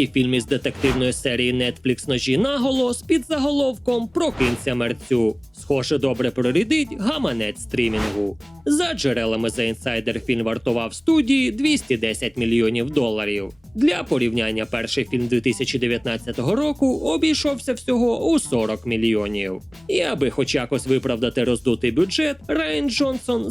Третій фільм із детективної серії Netflix ножі наголос під заголовком Прокинься мерцю. Схоже, добре прорідить гаманець стрімінгу. За джерелами The Insider фільм вартував студії 210 мільйонів доларів. Для порівняння перший фільм 2019 року обійшовся всього у 40 мільйонів. І аби хоч якось виправдати роздутий бюджет, Райан Джонсон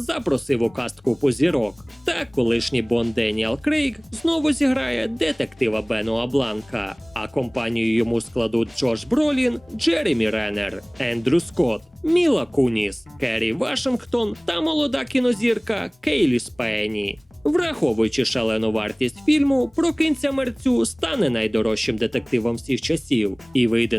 запросив у кастку позірок. Так колишній Бонд Деніел Крейг знову зіграє детектива Бенуа Бланка, а компанію йому складуть Джош Бролін, Джеремі Реннер, Ендрю Скотт, Міла Куніс, Керрі Вашингтон та молода кінозірка Кейлі Спені. Враховуючи шалену вартість фільму, прокинься мерцю стане найдорожчим детективом всіх часів і вийде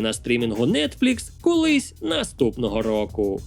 на стрімінгу Netflix колись наступного року.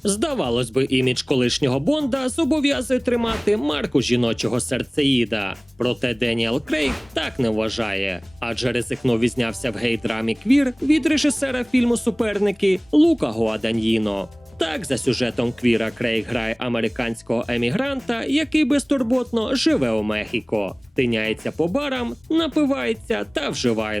Здавалось би, імідж колишнього Бонда зобов'язує тримати марку жіночого серцеїда. Проте Деніел Крейг так не вважає, адже ризикнув візнявся в гей-драмі Квір від режисера фільму Суперники Лука Гуаданьїно. Так, за сюжетом Квіра Крейг грає американського емігранта, який безтурботно живе у Мехіко, тиняється по барам, напивається та вживає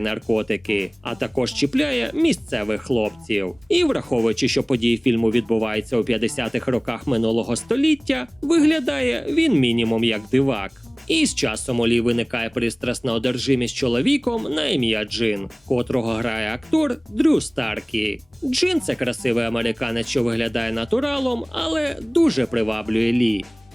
наркотики, а також чіпляє місцевих хлопців. І враховуючи, що події фільму відбуваються у 50-х роках минулого століття, виглядає він мінімум як дивак. І з часом Олі виникає пристрасна одержимість чоловіком на ім'я Джин, котрого грає актор Дрю Старкі. Джин це красивий американець, що виглядає натуралом, але дуже приваблює Лі.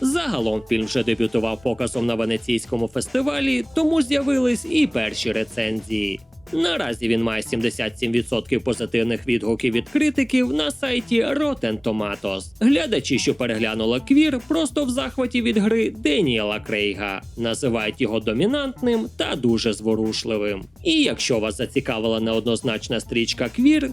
Загалом фільм вже дебютував показом на венеційському фестивалі, тому з'явились і перші рецензії. Наразі він має 77% позитивних відгуків від критиків на сайті Rotten Tomatoes. Глядачі, що переглянули квір, просто в захваті від гри Деніела Крейга, називають його домінантним та дуже зворушливим. І якщо вас зацікавила неоднозначна стрічка квір,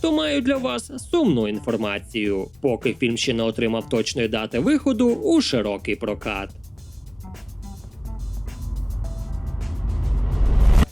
то маю для вас сумну інформацію, поки фільм ще не отримав точної дати виходу у широкий прокат.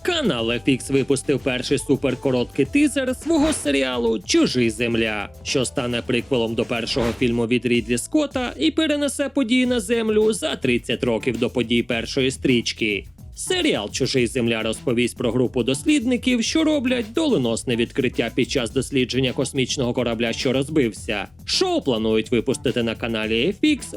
Канал FX випустив перший суперкороткий тизер свого серіалу Чужий земля, що стане приквелом до першого фільму від Рідлі Скотта і перенесе події на землю за 30 років до подій першої стрічки. Серіал Чужий земля розповість про групу дослідників, що роблять доленосне відкриття під час дослідження космічного корабля, що розбився. Шоу планують випустити на каналі FX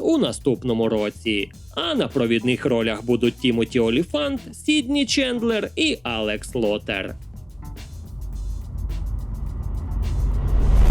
у наступному році. А на провідних ролях будуть Тімоті Оліфант, Сідні Чендлер і Алекс Лотер.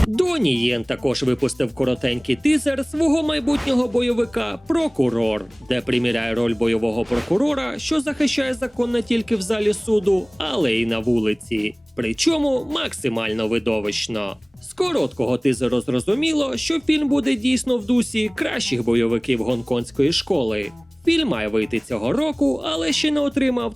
Доні Єн також випустив коротенький тизер свого майбутнього бойовика Прокурор, де приміряє роль бойового прокурора, що захищає закон не тільки в залі суду, але й на вулиці. Причому максимально видовищно. З короткого тизеру зрозуміло, що фільм буде дійсно в дусі кращих бойовиків гонконгської школи. Фільм має вийти цього року, але ще не отримав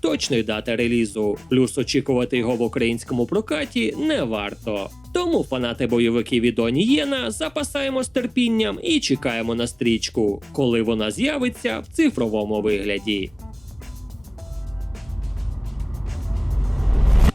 точної дати релізу. Плюс очікувати його в українському прокаті не варто. Тому фанати бойовиків від Доні Єна запасаємо з терпінням і чекаємо на стрічку, коли вона з'явиться в цифровому вигляді.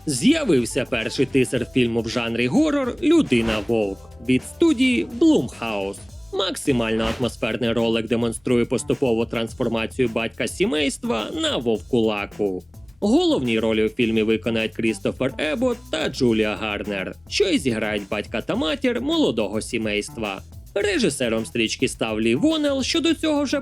З'явився перший тизер фільму в жанрі горор Людина Вовк від студії Blumhouse. Максимально атмосферний ролик демонструє поступову трансформацію батька сімейства на вовкулаку. Головні ролі у фільмі виконають Крістофер Ебот та Джулія Гарнер, що й зіграють батька та матір молодого сімейства. Режисером стрічки став Лі Вонел, що до цього вже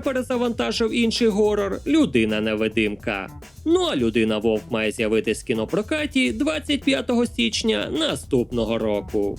перезавантажив інший горор Людина невидимка. Ну а людина Вовк має з'явитись в кінопрокаті 25 січня наступного року.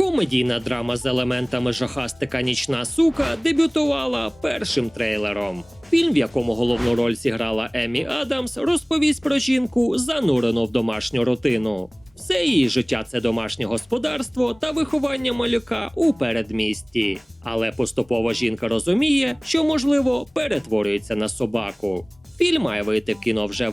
Комедійна драма з елементами жахастика Нічна сука дебютувала першим трейлером. Фільм, в якому головну роль зіграла Емі Адамс, розповість про жінку, занурену в домашню рутину. Все її життя це домашнє господарство та виховання малюка у передмісті. Але поступово жінка розуміє, що можливо перетворюється на собаку. Фільм має вийти в кіно вже в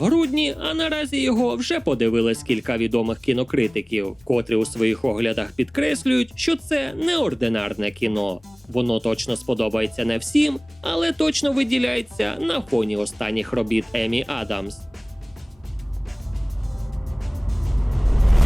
грудні, а наразі його вже подивились кілька відомих кінокритиків, котрі у своїх оглядах підкреслюють, що це неординарне кіно. Воно точно сподобається не всім, але точно виділяється на фоні останніх робіт Емі Адамс.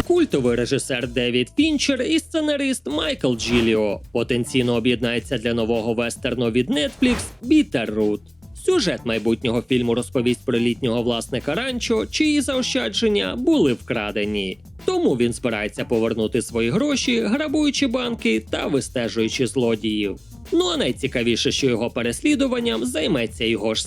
Культовий режисер Девід Фінчер і сценарист Майкл Джиліо потенційно об'єднається для нового вестерну від Netflix Bitterroot. Сюжет майбутнього фільму розповість про літнього власника ранчо, чиї заощадження були вкрадені. Тому він збирається повернути свої гроші, грабуючи банки та вистежуючи злодіїв. Ну а найцікавіше, що його переслідуванням займеться його ж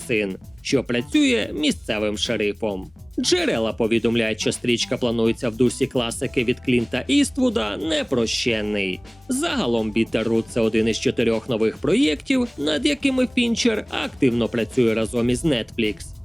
син, що працює місцевим шерифом. Джерела повідомляють, що стрічка планується в дусі класики від Клінта Іствуда непрощенний. Загалом Bitterroot – це один із чотирьох нових проєктів, над якими Фінчер активно працює разом із Netflix.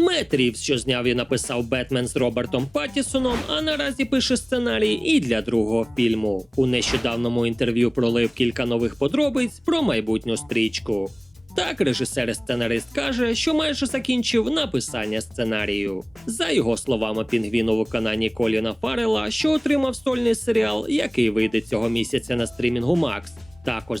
Мет Рівз, що зняв і написав Бетмен з Робертом Паттісоном, а наразі пише сценарій і для другого фільму. У нещодавному інтерв'ю пролив кілька нових подробиць про майбутню стрічку. Так, режисер і сценарист каже, що майже закінчив написання сценарію. За його словами, пінгвін у виконанні Коліна Фаррела, що отримав сольний серіал, який вийде цього місяця на стрімінгу Max, також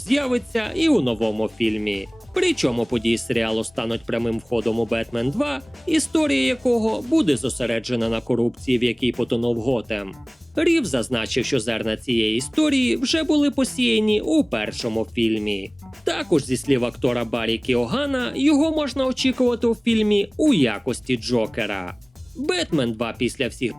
з'явиться і у новому фільмі. Причому події серіалу стануть прямим входом у Бетмен 2, історія якого буде зосереджена на корупції, в якій потонув Готем. Рів зазначив, що зерна цієї історії вже були посіяні у першому фільмі. Також, зі слів актора Баррі Кіогана, його можна очікувати у фільмі у якості Джокера. Бетмен 2 після всіх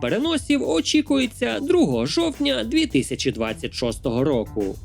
переносів очікується 2 жовтня 2026 року.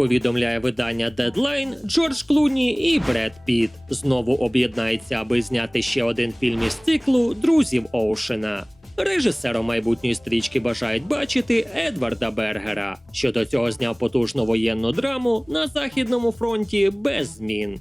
Повідомляє видання Deadline, Джордж Клуні і Бред Піт знову об'єднаються, аби зняти ще один фільм із циклу Друзів Оушена. Режисером майбутньої стрічки бажають бачити Едварда Бергера, що до цього зняв потужну воєнну драму на західному фронті без змін.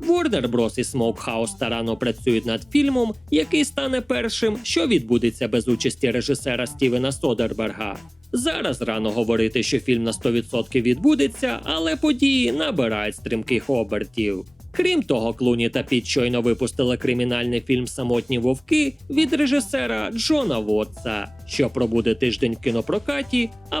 Warner Bros. і Smokehouse старанно працюють над фільмом, який стане першим, що відбудеться без участі режисера Стівена Содерберга. Зараз рано говорити, що фільм на 100% відбудеться, але події набирають стрімких обертів. Крім того, Клуні та Піт щойно випустили кримінальний фільм Самотні вовки від режисера Джона Вотса, що пробуде тиждень в кінопрокаті, а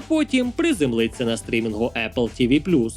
потім приземлиться на стрімінгу Apple TV+.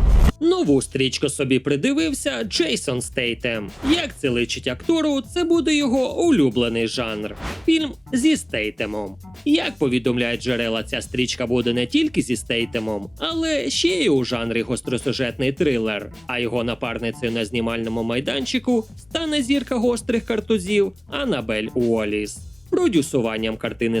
Нову стрічку собі придивився Джейсон Стейтем. Як це личить актору, це буде його улюблений жанр фільм зі Стейтемом. Як повідомляють джерела, ця стрічка буде не тільки зі Стейтемом, але ще й у жанрі гостросюжетний трилер. А його напарницею на знімальному майданчику стане зірка гострих картузів Анабель Уоліс. Продюсуванням картини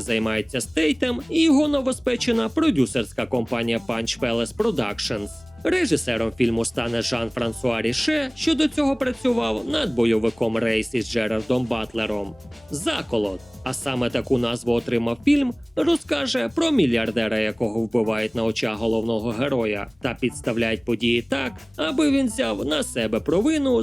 займається Стейтем і його новоспечена продюсерська компанія Punch Palace Productions. Режисером фільму стане Жан Франсуа Ріше, що до цього працював над бойовиком Рейс із Джерардом Батлером. Заколот, а саме таку назву отримав фільм, розкаже про мільярдера, якого вбивають на очах головного героя, та підставляють події так, аби він взяв на себе провину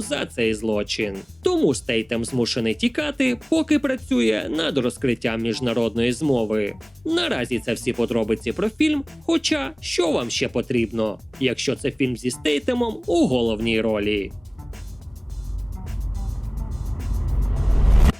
за цей злочин. Тому Стейтем змушений тікати, поки працює над розкриттям міжнародної змови. Наразі це всі подробиці про фільм. Хоча що вам ще потрібно, якщо це фільм зі Стейтемом у головній ролі.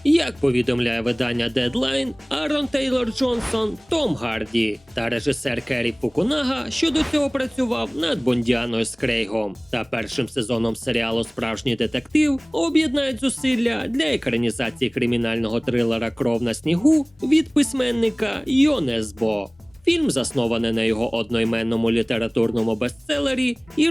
Як повідомляє видання Deadline, Арон Тейлор Джонсон, Том Гарді та режисер Керрі Пукунага, що до цього працював над Бондіаною з Крейгом та першим сезоном серіалу Справжній детектив, об'єднають зусилля для екранізації кримінального трилера Кров на снігу від письменника Йонесбо. Фільм заснований на його одноіменному літературному бестселері і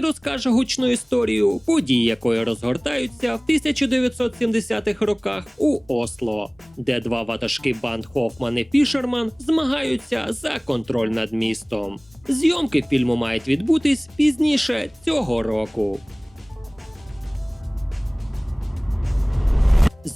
розкаже гучну історію, події якої розгортаються в 1970-х роках у Осло, де два ватажки банд Хофман і Фішерман змагаються за контроль над містом. Зйомки фільму мають відбутись пізніше цього року.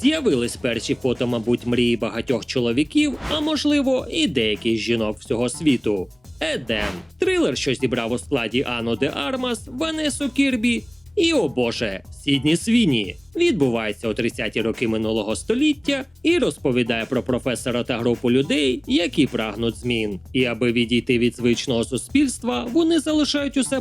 З'явились перші фото, мабуть, мрії багатьох чоловіків, а можливо, і деяких жінок всього світу. Едем трилер, що зібрав у складі Ану де Армас, Ванесу Кірбі і, о Боже, Сідні Свіні. Відбувається у 30-ті роки минулого століття і розповідає про професора та групу людей, які прагнуть змін. І аби відійти від звичного суспільства, вони залишають усе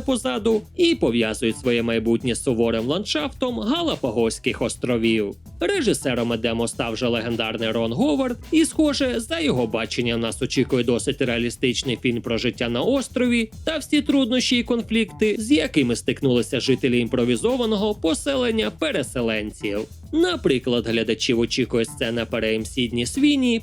позаду і пов'язують своє майбутнє з суворим ландшафтом Галапагоських островів. Режисером Едемо став вже легендарний Рон Говард, і, схоже, за його баченням нас очікує досить реалістичний фільм про життя на острові та всі труднощі і конфлікти, з якими стикнулися жителі імпровізованого поселення переселенців. Наприклад, глядачів очікує сцена переїм Сідні Свіні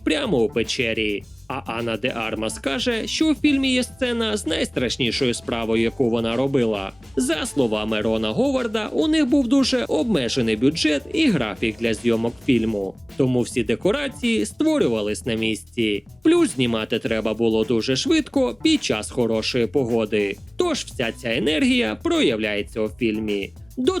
прямо у печері. А Анна де Армас каже, що у фільмі є сцена з найстрашнішою справою, яку вона робила. За словами Рона Говарда, у них був дуже обмежений бюджет і графік для зйомок фільму, тому всі декорації створювались на місці. Плюс знімати треба було дуже швидко під час хорошої погоди. Тож вся ця енергія проявляється у фільмі. До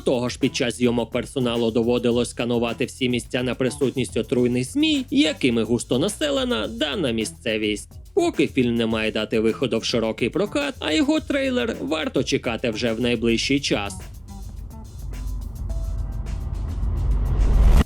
того ж, під час зйомок персоналу доводилось сканувати всі місця на присутність отруйних змій, якими густо населена дана місцевість. Поки фільм не має дати виходу в широкий прокат, а його трейлер варто чекати вже в найближчий час.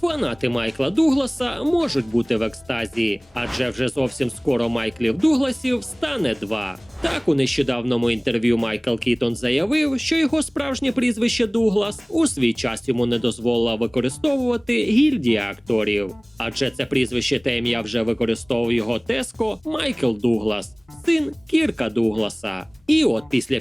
Фанати Майкла Дугласа можуть бути в екстазі, адже вже зовсім скоро Майклів Дугласів стане два. Так у нещодавному інтерв'ю Майкл Кітон заявив, що його справжнє прізвище Дуглас у свій час йому не дозволила використовувати гільдія акторів, адже це прізвище та ім'я вже використовував його Теско Майкл Дуглас, син Кірка Дугласа. І от після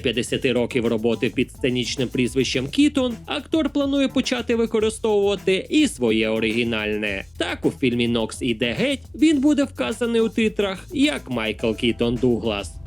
50 років роботи під сценічним прізвищем Кітон актор планує почати використовувати і своє оригінальне. Так у фільмі Нокс іде геть він буде вказаний у титрах як Майкл Кітон Дуглас.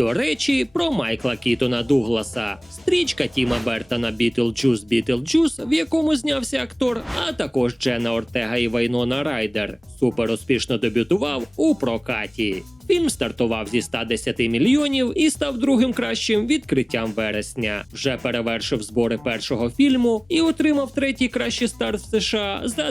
До речі, про Майкла Кітона Дугласа, стрічка Тіма Бертона Бітлджус Бітлджус, в якому знявся актор, а також Джена Ортега і Вайнона Райдер, супер успішно дебютував у прокаті. Фільм стартував зі 110 мільйонів і став другим кращим відкриттям вересня. Вже перевершив збори першого фільму і отримав третій кращий старт в США за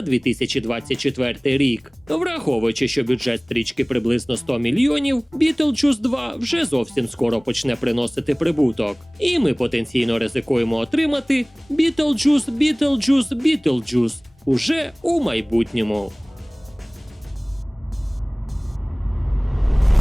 2024 рік. Враховуючи, що бюджет стрічки приблизно 100 мільйонів, Бітлджус 2 вже зовсім скоро почне приносити прибуток. І ми потенційно ризикуємо отримати Бітлджус, Бітлджус, Бітлджус уже у майбутньому.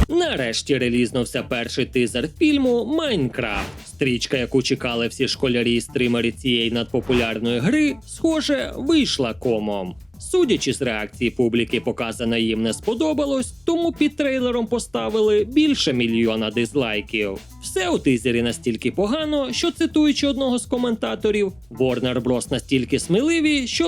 Нарешті релізнувся перший тизер фільму Майнкрафт. Стрічка, яку чекали всі школярі і стримери цієї надпопулярної гри, схоже, вийшла комом. Судячи з реакції публіки, показана їм не сподобалось, тому під трейлером поставили більше мільйона дизлайків. Все у тизері настільки погано, що цитуючи одного з коментаторів, Warner Bros. настільки сміливі, що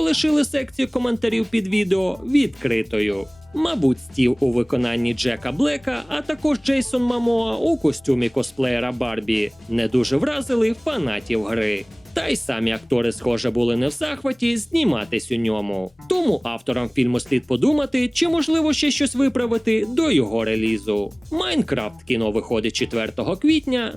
лишили секцію коментарів під відео відкритою. Мабуть, стів у виконанні Джека Блека, а також Джейсон Мамоа у костюмі косплеєра Барбі не дуже вразили фанатів гри. Та й самі актори, схоже, були не в захваті зніматись у ньому. Тому авторам фільму слід подумати, чи можливо ще щось виправити до його релізу. Майнкрафт кіно виходить 4 квітня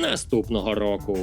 наступного року.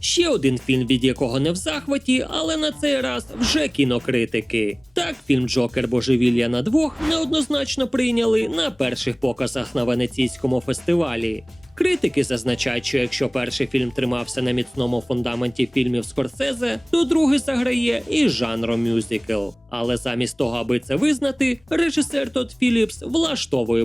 Ще один фільм, від якого не в захваті, але на цей раз вже кінокритики. Так, фільм Джокер Божевілля на двох неоднозначно прийняли на перших показах на венеційському фестивалі. Критики зазначають, що якщо перший фільм тримався на міцному фундаменті фільмів Скорсезе, то другий заграє і жанром мюзикл. Але замість того, аби це визнати, режисер Тодд Філіпс влаштовує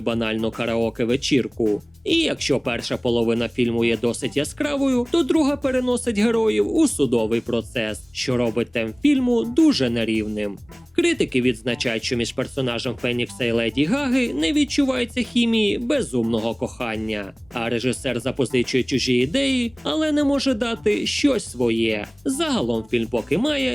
банальну караоке вечірку. І якщо перша половина фільму є досить яскравою, то друга переносить героїв у судовий процес, що робить темп фільму дуже нерівним. Критики відзначають, що між персонажем Фенікса і Леді Гаги не відчувається хімії безумного кохання. А режисер запозичує чужі ідеї, але не може дати щось своє. Загалом фільм поки має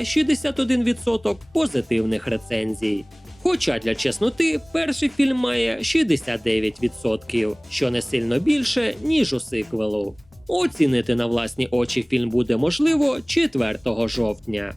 61% позитивних рецензій. Хоча для чесноти перший фільм має 69%, що не сильно більше, ніж у сиквелу. Оцінити на власні очі фільм буде можливо 4 жовтня.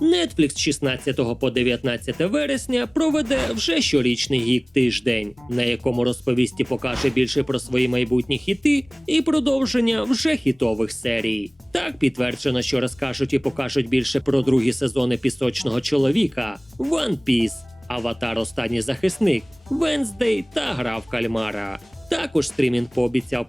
Netflix 16 по 19 вересня проведе вже щорічний гік тиждень, на якому розповість і покаже більше про свої майбутні хіти і продовження вже хітових серій. Так підтверджено, що розкажуть і покажуть більше про другі сезони пісочного чоловіка, One Piece, Аватар Останній захисник, Венздей та Гра в Кальмара. Також стрімінг пообіцяв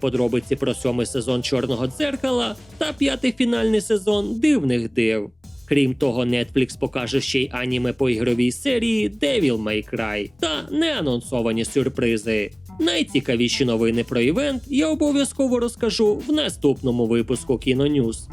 подробиці про сьомий сезон Чорного дзеркала та п'ятий фінальний сезон дивних див. Крім того, Netflix покаже ще й аніме по ігровій серії Devil May Cry та неанонсовані сюрпризи. Найцікавіші новини про івент я обов'язково розкажу в наступному випуску Кінонюз.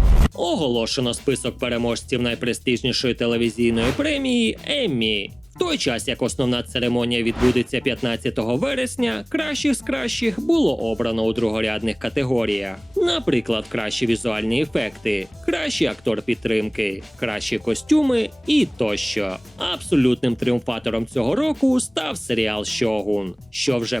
Оголошено список переможців найпрестижнішої телевізійної премії Еммі. Той час, як основна церемонія відбудеться 15 вересня, кращих з кращих було обрано у другорядних категоріях. Наприклад, кращі візуальні ефекти, кращий актор підтримки, кращі костюми і тощо. Абсолютним тріумфатором цього року став серіал Щогун, що вже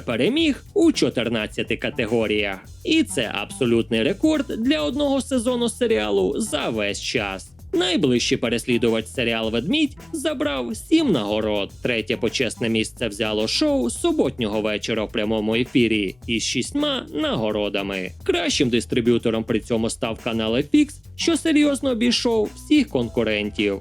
переміг у 14 категоріях. І це абсолютний рекорд для одного сезону серіалу за весь час. Найближчий переслідувач серіал Ведмідь забрав сім нагород. Третє почесне місце взяло шоу суботнього вечора в прямому ефірі із шістьма нагородами. Кращим дистриб'ютором при цьому став канал FX, що серйозно обійшов всіх конкурентів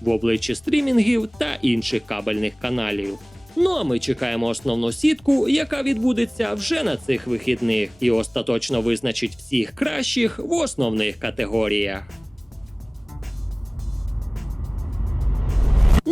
в обличчі стрімінгів та інших кабельних каналів. Ну а ми чекаємо основну сітку, яка відбудеться вже на цих вихідних, і остаточно визначить всіх кращих в основних категоріях.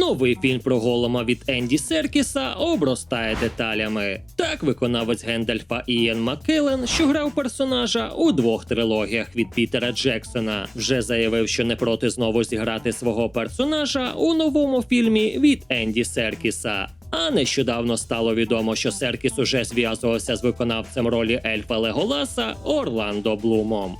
Новий фільм про голома від Енді Серкіса обростає деталями. Так, виконавець Гендальфа Ієн Маккелен, що грав персонажа у двох трилогіях від Пітера Джексона, вже заявив, що не проти знову зіграти свого персонажа у новому фільмі від Енді Серкіса. А нещодавно стало відомо, що Серкіс уже зв'язувався з виконавцем ролі ельфа Леголаса Орландо Блумом.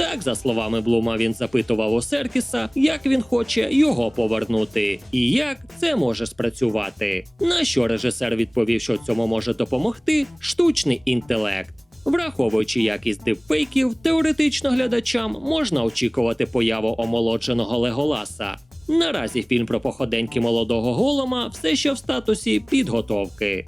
Так, за словами Блума, він запитував у Серкіса, як він хоче його повернути, і як це може спрацювати. На що режисер відповів, що цьому може допомогти штучний інтелект. Враховуючи якість дипфейків, теоретично глядачам можна очікувати появу омолодженого Леголаса. Наразі фільм про походеньки молодого голома все ще в статусі підготовки.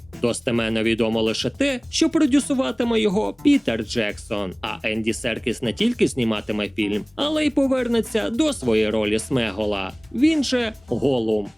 Достеменно відомо лише те, що продюсуватиме його Пітер Джексон. А Енді Серкіс не тільки зніматиме фільм, але й повернеться до своєї ролі Смегола. Він же Голум.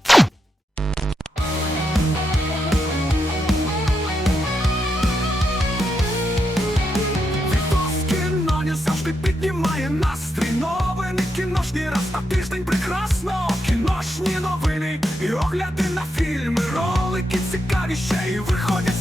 Кіношні новини і огляди на фільми Ролики цікаві й виходять